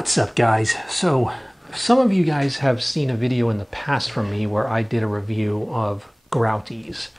What's up guys? So some of you guys have seen a video in the past from me where I did a review of Grout-EEZ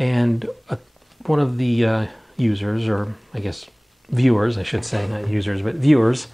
and uh, one of the uh, users or I guess viewers I should say not users but viewers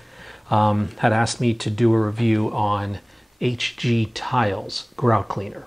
um, had asked me to do a review on HG Tiles grout cleaner.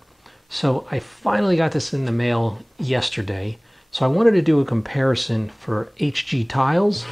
So I finally got this in the mail yesterday so I wanted to do a comparison for HG Tiles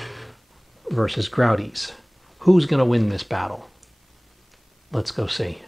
versus Grout-EEZ. Who's going to win this battle? Let's go see.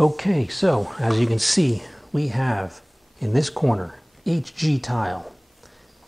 Okay, so as you can see, we have in this corner HG tile.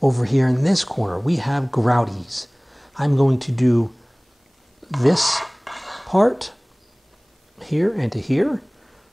Over here in this corner, we have Grout-EEZ. I'm going to do this part here and to here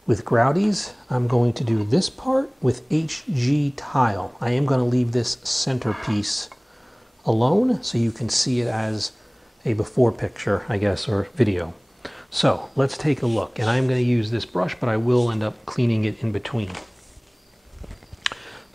with Grout-EEZ. I'm going to do this part with HG tile. I am going to leave this centerpiece alone so you can see it as a before picture, I guess, or video. So let's take a look. And I'm going to use this brush, but I will end up cleaning it in between.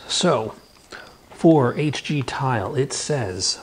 So for HG Tile, it says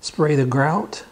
spray the grout,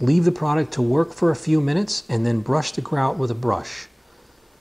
leave the product to work for a few minutes, and then brush the grout with a brush.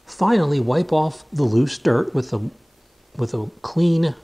Finally, wipe off the loose dirt with a, with a clean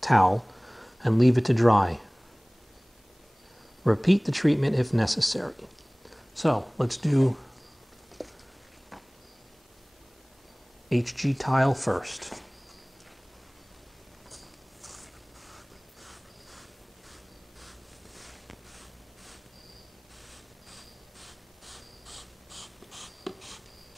towel and leave it to dry. Repeat the treatment if necessary. So let's do HG tile first.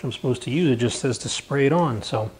Much I'm supposed to use. It just says to spray it on. So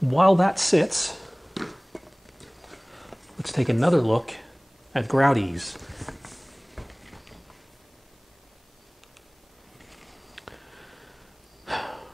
while that sits, let's take another look at Grout-EEZ.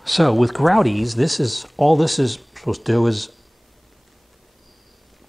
So with Grout-EEZ, this is all this is supposed to do is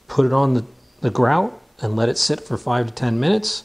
put it on the, the grout and let it sit for five to 10 minutes.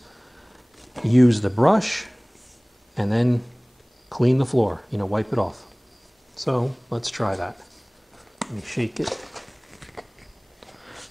Use the brush and then clean the floor, you know, wipe it off. So let's try that. Let me shake it.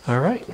All right.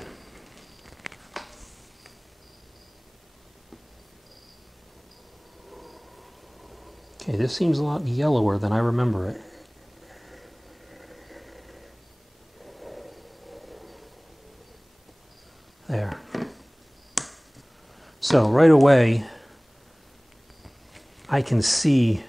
Okay, this seems a lot yellower than I remember it. There. So right away, I can see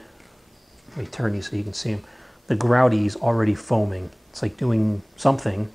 let me turn you so you can see them. The grouty is already foaming. It's like doing something.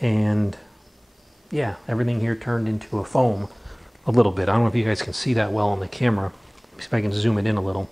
And yeah, everything here turned into a foam a little bit. I don't know if you guys can see that well on the camera. See if I can zoom it in a little.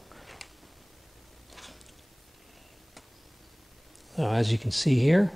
So as you can see here,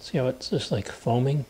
see how it's just like foaming?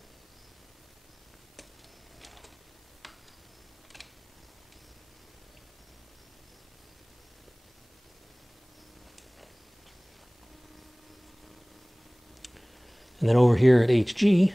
And then over here at HG,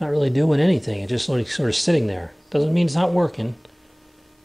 not really doing anything. It's just like sort of sitting there. Doesn't mean it's not working,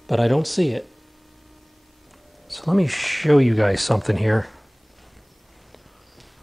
but I don't see it. So let me show you guys something here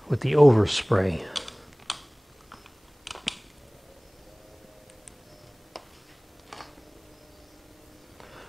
with the overspray.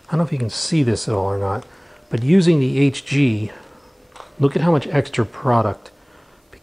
I don't know if you can see this at all or not, but using the HG, look at how much extra product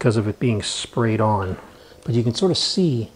because of it being sprayed on. But you can sort of see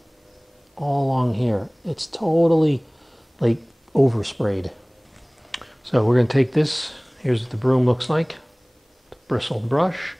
all along here. It's totally like oversprayed. So we're going to take this. Here's what the broom looks like. The bristled brush.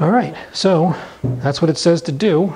All right, so that's what it says to do.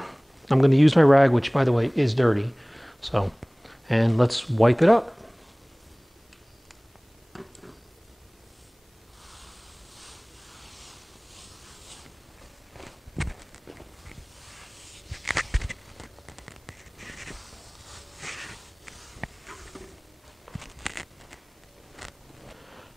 I'm going to use my rag, which by the way is dirty. So, and let's wipe it up.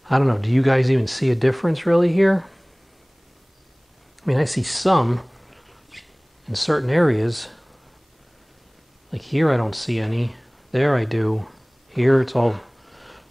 I don't know, do you guys even see a difference really here? I mean, I see some in certain areas. Like here, I don't see any. There I do. Here, it's all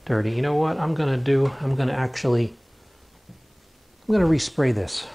dirty. You know what I'm gonna do? I'm gonna actually, I'm gonna respray this.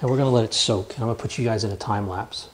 And we're gonna let it soak. And I'm gonna put you guys in a time lapse.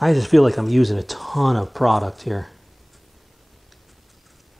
I just feel like I'm using a ton of product here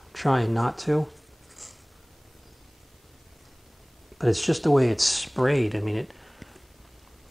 I'm trying not to. But it's just the way it's sprayed. I mean, it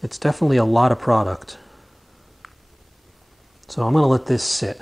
it's definitely a lot of product. So I'm going to let this sit.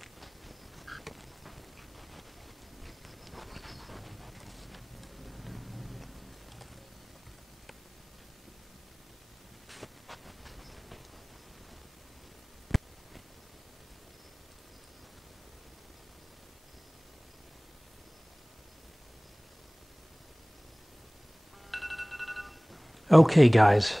Okay, guys,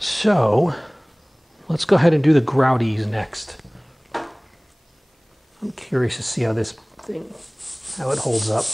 so let's go ahead and do the Grout-EEZ next. I'm curious to see how this thing, how it holds up.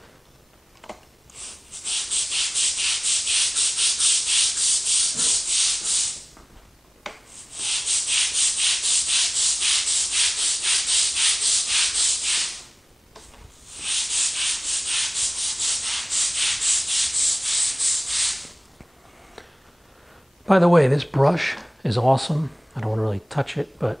By the way, this brush is awesome. I don't want to really touch it, but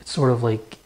it's sort of like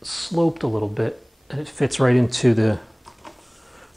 sloped a little bit and it fits right into the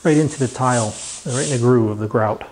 right into the tile, right in the groove of the grout.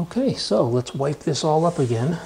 Okay, so let's wipe this all up again.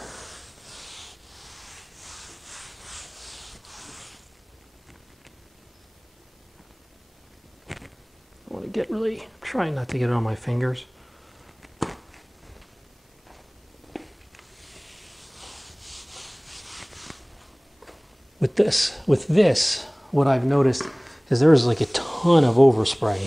I want to get really, I'm trying not to get it on my fingers. This, with this, what I've noticed is there's like a ton of overspray.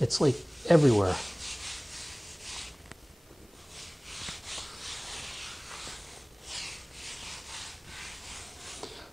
It's like everywhere.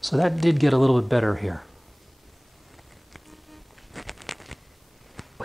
So that did get a little bit better here.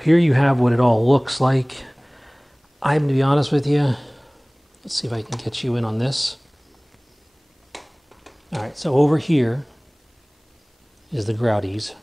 Here you have what it all looks like. I'm to be honest with you, let's see if I can get you in on this. All right, so over here is the Grout-EEZ.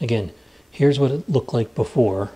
Again, here's what it looked like before.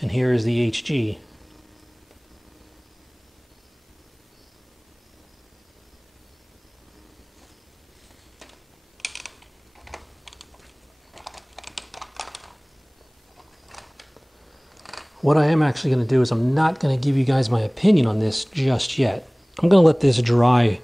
And here is the HG. What I am actually going to do is I'm not going to give you guys my opinion on this just yet. I'm going to let this dry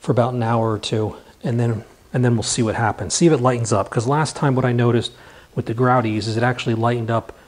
for about an hour or two and then and then we'll see what happens. See if it lightens up because last time what I noticed with the Grout-EEZ is it actually lightened up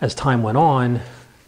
as time went on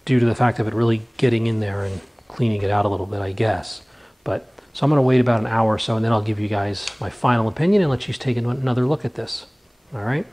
due to the fact of it really getting in there and cleaning it out a little bit, I guess. But so I'm going to wait about an hour or so and then I'll give you guys my final opinion and let you take another look at this. All right?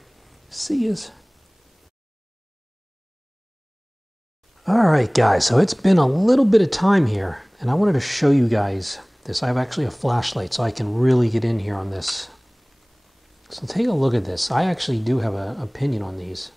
See yous. All right, guys, so it's been a little bit of time here, and I wanted to show you guys this. I have actually a flashlight, so I can really get in here on this. So take a look at this. I actually do have an opinion on these.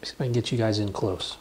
Let's see if I can get you guys in close.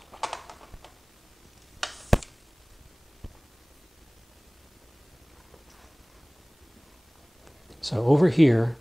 So over here,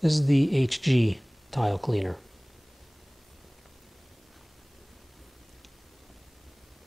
this is the HG tile cleaner.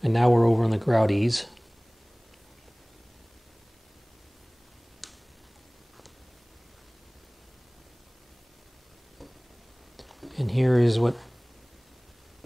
And now we're over on the Grout-EEZ. And here is what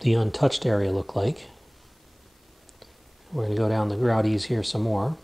the untouched area looked like. We're going to go down the Grout-EEZ here some more.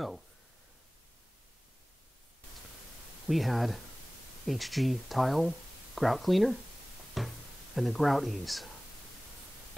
So, we had HG tile grout cleaner and the Grout-EEZ.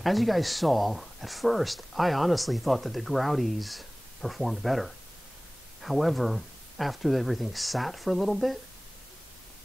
As you guys saw, at first, I honestly thought that the Grout-EEZ performed better. However, after everything sat for a little bit,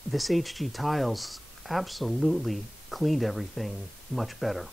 this HG tiles absolutely cleaned everything much better.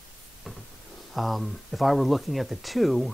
Um, if I were looking at the two,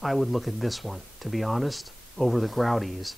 I would look at this one, to be honest, over the Grout-EEZ.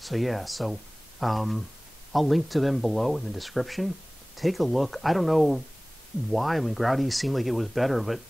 So yeah, so um, I'll link to them below in the description. Take a look. I don't know why. I mean, Grout-EEZ seemed like it was better, but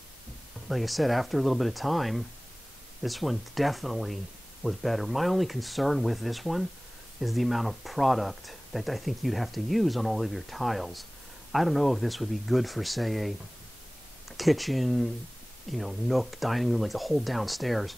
like I said, after a little bit of time, this one definitely was better. My only concern with this one is the amount of product that I think you'd have to use on all of your tiles. I don't know if this would be good for, say, a kitchen, you know, nook, dining room, like the whole downstairs.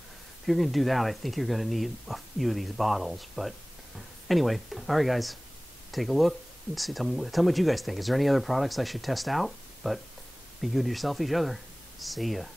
You're going to do that, I think you're going to need a few of these bottles. But anyway, all right, guys, take a look. See, tell me, tell me what you guys think. Is there any other products I should test out? But be good to yourself, each other. See ya.